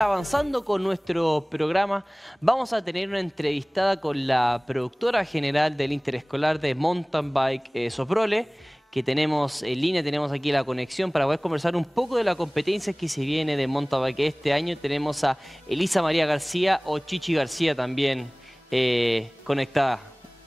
Avanzando con nuestro programa, vamos a tener una entrevistada con la productora general del Interescolar de Mountain Bike eh, Soprole, que tenemos en línea, tenemos aquí la conexión para poder conversar un poco de la competencia que se viene de Mountain Bike este año. Tenemos a Elisa María García o Chichi García también eh, conectada.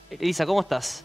Elisa, ¿cómo estás?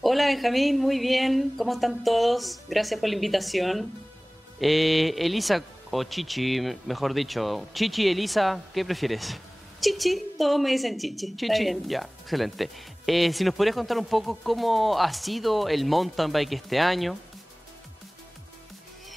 Hola Benjamín, muy bien. ¿Cómo están todos? Gracias por la invitación. Eh, Elisa, o Chichi, mejor dicho. Chichi, Elisa, ¿qué prefieres? Chichi, todos me dicen Chichi. Chichi, ya, excelente. Eh, si nos podrías contar un poco cómo ha sido el mountain bike este año.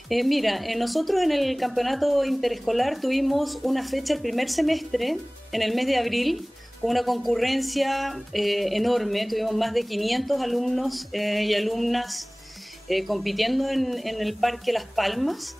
Eh, mira, eh, nosotros en el campeonato interescolar tuvimos una fecha el primer semestre, en el mes de abril, con una concurrencia enorme. Tuvimos más de 500 alumnos y alumnas compitiendo en, en, el Parque Las Palmas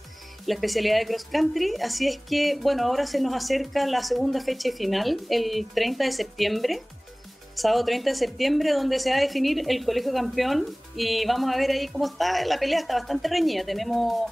la especialidad de cross country. Así es que, bueno, ahora se nos acerca la segunda fecha final, el 30 de septiembre, sábado 30 de septiembre, donde se va a definir el colegio campeón y vamos a ver ahí cómo está. La pelea está bastante reñida. Tenemos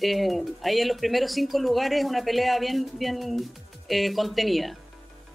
eh, ahí en los primeros cinco lugares una pelea bien, bien eh, contenida.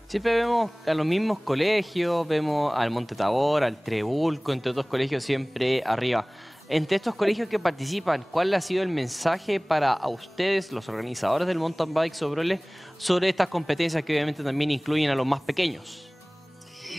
Siempre vemos a los mismos colegios, vemos al Monte Tabor, al Trebulco, entre otros colegios siempre arriba. Entre estos colegios que participan, ¿cuál ha sido el mensaje para ustedes, los organizadores del mountain bike sobre, sobre estas competencias que obviamente también incluyen a los más pequeños?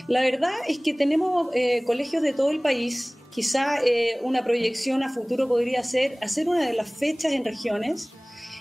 La verdad es que tenemos eh, colegios de todo el país. Quizá eh, una proyección a futuro podría ser hacer una de las fechas en regiones,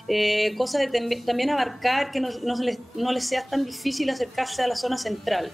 eh, cosa de también abarcar que no, les, no les sea tan difícil acercarse a la zona central.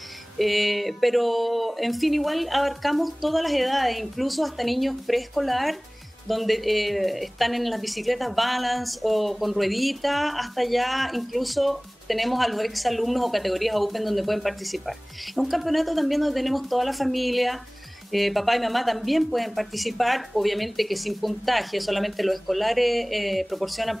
Eh, pero, en fin, igual abarcamos todas las edades, incluso hasta niños preescolar, donde eh, están en las bicicletas balance o con ruedita, hasta ya incluso tenemos a los exalumnos o categorías Open donde pueden participar. Es un campeonato también donde tenemos toda la familia, eh, papá y mamá también pueden participar, obviamente que sin puntaje, solamente los escolares proporcionan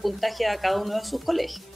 puntaje a cada uno de sus colegios.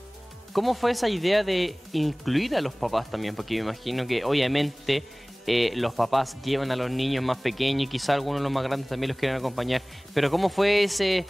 ¿Cómo fue esa idea de incluir a los papás también? Porque me imagino que obviamente eh, los papás llevan a los niños más pequeños y quizá algunos de los más grandes también los quieren acompañar. Pero ¿cómo fue ese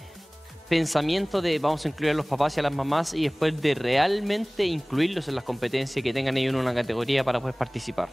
pensamiento de vamos a incluir a los papás y a las mamás y después de realmente incluirlos en las competencias que tengan ellos en una categoría para poder participar?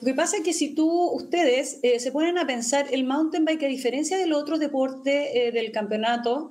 Lo que pasa es que si tú, ustedes eh, se ponen a pensar, el mountain bike, a diferencia del otro deporte eh, del campeonato,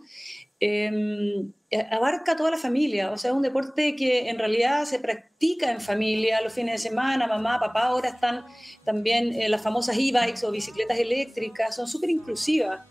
eh, abarca toda la familia, o sea, es un deporte que en realidad se practica en familia los fines de semana, mamá, papá, ahora están también eh, las famosas e-bikes o bicicletas eléctricas, son súper inclusivas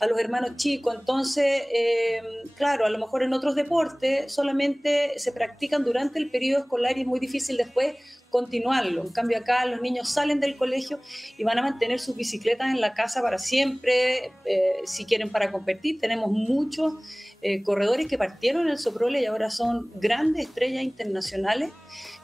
a los hermanos chicos, entonces, em, claro, a lo mejor en otros deportes solamente se practican durante el periodo escolar y es muy difícil después continuarlo. En cambio acá los niños salen del colegio y van a mantener sus bicicletas en la casa para siempre, eh, si quieren para competir. Tenemos muchos eh, corredores que partieron en el Soprole y ahora son grandes estrellas internacionales,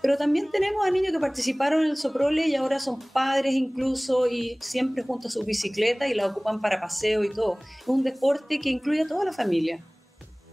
pero también tenemos a niños que participaron en el Soprole y ahora son padres incluso y siempre junto a sus bicicletas y la ocupan para paseo y todo. Es un deporte que incluye a toda la familia.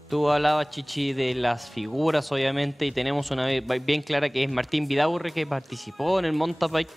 Tú hablabas, Chichi, de las figuras, obviamente, y tenemos una bien clara que es Martín Vidaurre, que participó en el mountain bike.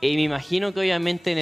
Y me imagino que obviamente en,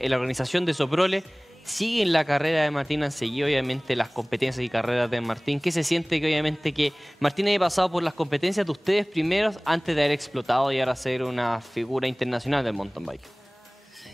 en la organización de Soprole siguen la carrera de Martín, han seguido obviamente las competencias y carreras de Martín. ¿Qué se siente que obviamente que Martín haya pasado por las competencias de ustedes primeros antes de haber explotado y ahora ser una figura internacional del mountain bike?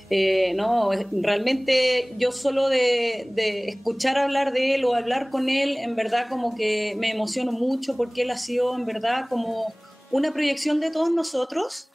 Eh, no, realmente yo solo de, de, escuchar hablar de él o hablar con él, en verdad como que me emociono mucho porque él ha sido en verdad como una proyección de todos nosotros,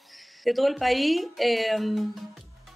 de todo el país. Eh,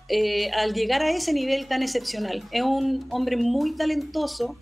eh, al llegar a ese nivel tan excepcional. Es un hombre muy talentoso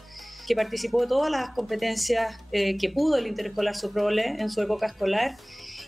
que participó de todas las competencias eh, que pudo el Interescolar Soprole en su época escolar.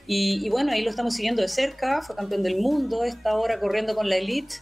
Y, bueno, ahí lo estamos siguiendo de cerca, fue campeón del mundo, está ahora corriendo con la elite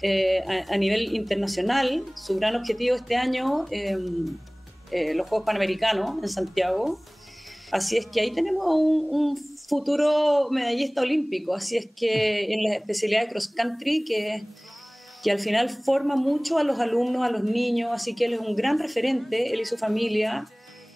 eh, a, nivel internacional. Su gran objetivo este año, los Juegos Panamericanos en Santiago. Así es que ahí tenemos un, futuro medallista olímpico. Así es que en la especialidad de cross country, que, que al final forma mucho a los alumnos, a los niños, así que él es un gran referente, él y su familia.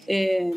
Eh,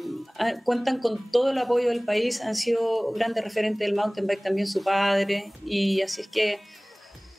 cuentan con todo el apoyo del país, han sido grandes referentes del mountain bike también su padre, y así es que,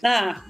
nada,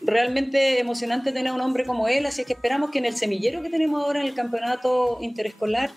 realmente emocionante tener a un hombre como él, así es que esperamos que en el semillero que tenemos ahora en el campeonato interescolar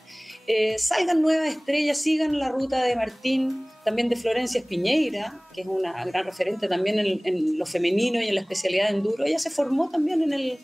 eh, salgan nuevas estrellas, sigan la ruta de Martín, también de Florencia Espiñeira, que es una gran referente también en, lo femenino y en la especialidad de enduro. Ella se formó también en el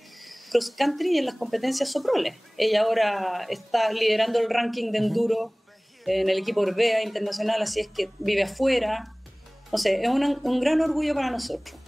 cross country y en las competencias soproles. Ella ahora está liderando el ranking de enduro en el equipo Orbea internacional, así es que vive afuera. No sé, es un gran orgullo para nosotros.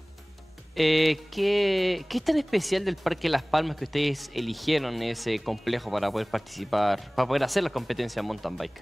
Eh, ¿qué, ¿qué, es tan especial del Parque Las Palmas que ustedes eligieron ese complejo para poder participar, para poder hacer la competencia mountain bike?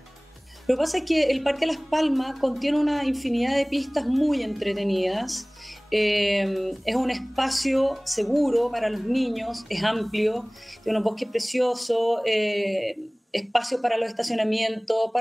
Lo que pasa es que el Parque Las Palmas contiene una infinidad de pistas muy entretenidas. Eh, es un espacio seguro para los niños, es amplio, tiene unos bosques preciosos, eh, espacio para los estacionamientos,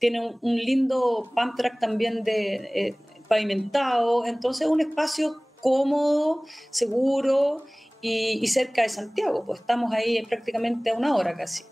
tiene un, lindo pump también de, pavimentado, entonces un espacio cómodo, seguro y, cerca de Santiago, pues estamos ahí prácticamente a una hora casi.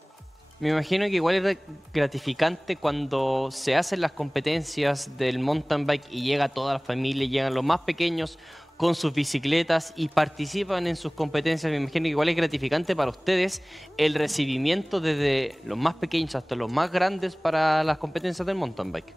Me imagino que igual es gratificante cuando se hacen las competencias del mountain bike y llega toda la familia, llegan los más pequeños con sus bicicletas y participan en sus competencias. Me imagino que igual es gratificante para ustedes el recibimiento desde los más pequeños hasta los más grandes para las competencias del mountain bike.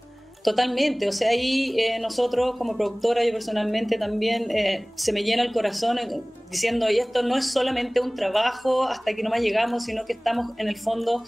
Totalmente, o sea, ahí eh, nosotros como productora, yo personalmente también eh, se me llena el corazón eh, diciendo, y esto no es solamente un trabajo hasta que no más llegamos, sino que estamos en el fondo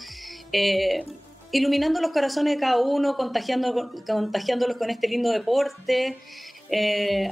iluminando los corazones de cada uno, contagiando, contagiándolos con este lindo deporte,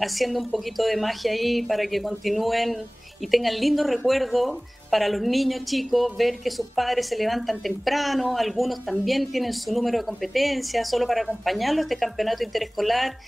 haciendo un poquito de magia ahí para que continúen y tengan lindos recuerdos para los niños chicos, ver que sus padres se levantan temprano, algunos también tienen su número de competencia, solo para acompañarlos, este campeonato interescolar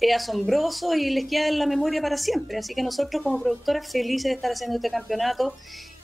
es asombroso y les queda en la memoria para siempre. Así que nosotros como productores felices de estar haciendo este campeonato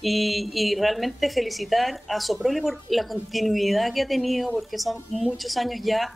y, realmente felicitar a Soprole por la continuidad que ha tenido, porque son muchos años ya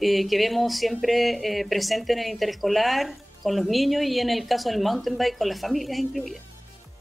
eh, que vemos siempre eh, presente en el interescolar con los niños y en el caso del mountain bike con las familias incluidas.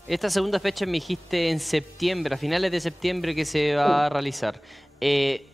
Esta segunda fecha me dijiste en septiembre, a finales de septiembre que se va a realizar. Eh,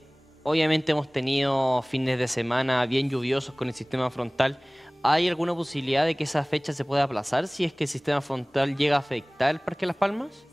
obviamente hemos tenido fines de semana bien lluviosos con el sistema frontal. ¿Hay alguna posibilidad de que esa fecha se pueda aplazar si es que el sistema frontal llega a afectar el Parque Las Palmas?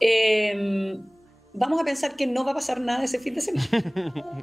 Eh, vamos a pensar que no va a pasar nada ese fin de semana.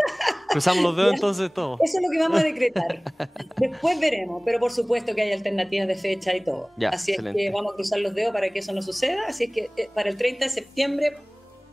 Cruzamos los dedos entonces todo. Eso es lo que vamos a decretar. Después veremos, pero por supuesto que hay alternativas de fecha y todo. Así es que vamos a cruzar los dedos para que eso no suceda. Así es que eh, para el 30 de septiembre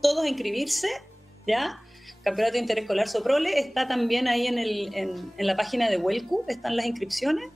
todos a inscribirse, ¿ya? Campeonato Interescolar Soprole está también ahí en, el, en, en la página de Huelcu, están las inscripciones.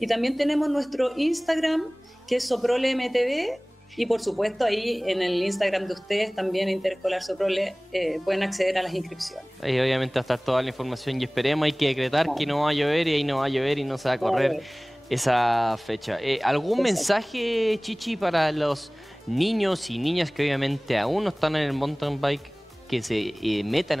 Y también tenemos nuestro Instagram, que es SoproleMTV, y por supuesto ahí en el Instagram de ustedes también Interescolar Soprole eh, pueden acceder a las inscripciones. Ahí obviamente va a estar toda la información y esperemos, hay que decretar que no va a llover y ahí no va a llover y no se va a correr esa fecha. Eh, ¿Algún mensaje, Chichi, para los niños y niñas que obviamente aún no están en el mountain bike, que se eh, metan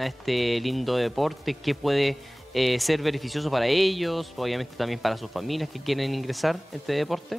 a este lindo deporte, que puede ser beneficioso para ellos, obviamente también para sus familias que quieren ingresar a este deporte?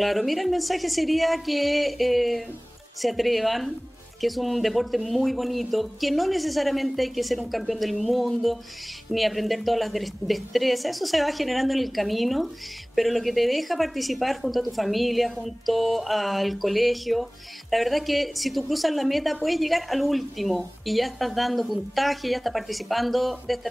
Claro, mira, el mensaje sería que eh, se atrevan, que es un deporte muy bonito, que no necesariamente hay que ser un campeón del mundo ni aprender todas las destrezas, eso se va generando en el camino, pero lo que te deja participar junto a tu familia, junto al colegio, la verdad es que si tú cruzas la meta puedes llegar al último y ya estás dando puntaje, ya estás participando de este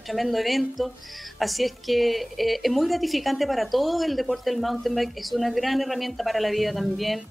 tremendo evento. Así es que eh, es muy gratificante para todos el deporte del mountain bike, es una gran herramienta para la vida también.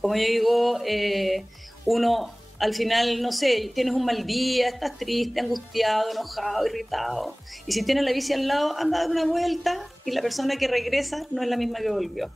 Como yo digo, eh, uno al final, no sé, tienes un mal día, estás triste, angustiado, enojado, irritado. Y si tienes la bici al lado, anda a una vuelta y la persona que regresa no es la misma que volvió.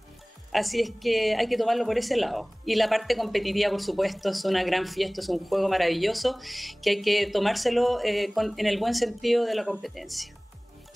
Así es que hay que tomarlo por ese lado. Y la parte competitiva, por supuesto, es una gran fiesta, es un juego maravilloso que hay que tomárselo eh, en el buen sentido de la competencia.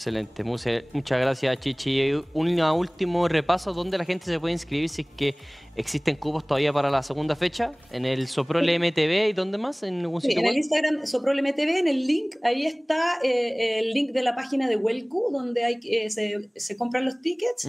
Excelente, muchas gracias Chichi. Un último repaso, ¿dónde la gente se puede inscribir si es que existen cupos todavía para la segunda fecha? ¿En el Soprole MTV y dónde más? ¿En, en el Instagram Soprole MTV, en el link, ahí está eh, el link de la página de Welcu, donde hay, eh, se, compran los tickets.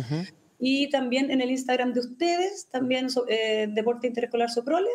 Y también en el Instagram de ustedes, también eh, Deporte Interescolar Soprole.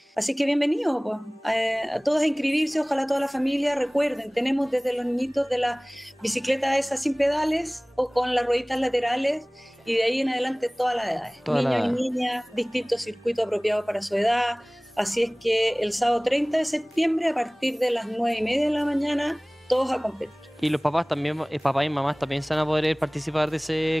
Así que bienvenidos pues, a, todos a inscribirse, ojalá toda la familia. Recuerden, tenemos desde los niñitos de la bicicleta esas sin pedales o con las rueditas laterales y de ahí en adelante todas las edades. Niños y niñas, distintos circuitos apropiados para su edad. Así es que el sábado 30 de septiembre, a partir de las 9 y media de la mañana, todos a competir. Y los papás también, eh, papás y mamás también se van a poder participar de ese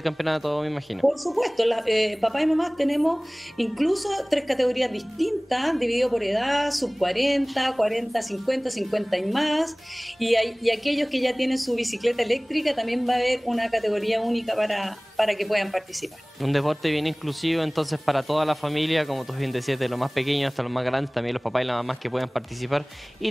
campeonato, me imagino. Por supuesto, eh, papás y mamás tenemos incluso tres categorías distintas, dividido por edad, sub 40, 40, 50, 50 y más. Y, y aquellos que ya tienen su bicicleta eléctrica, también va a haber una categoría única para, para que puedan participar. Un deporte bien inclusivo entonces para toda la familia, como tú bien decías, de lo más pequeño hasta lo más grande, también los papás y las mamás que puedan participar y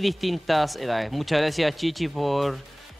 distintas edades. Muchas gracias Chichi por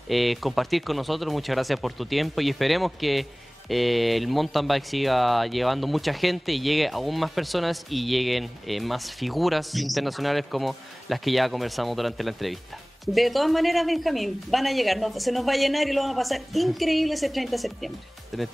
eh, compartir con nosotros. Muchas gracias por tu tiempo y esperemos que eh, el mountain bike siga llevando mucha gente y llegue aún más personas y lleguen eh, más figuras internacionales como las que ya conversamos durante la entrevista. De todas maneras, Benjamín, van a llegar, se nos va a llenar y lo vamos a pasar increíble ese 30 de septiembre.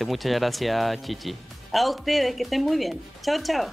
Muchas gracias, Chichi. A ustedes, que estén muy bien. Chao, chao.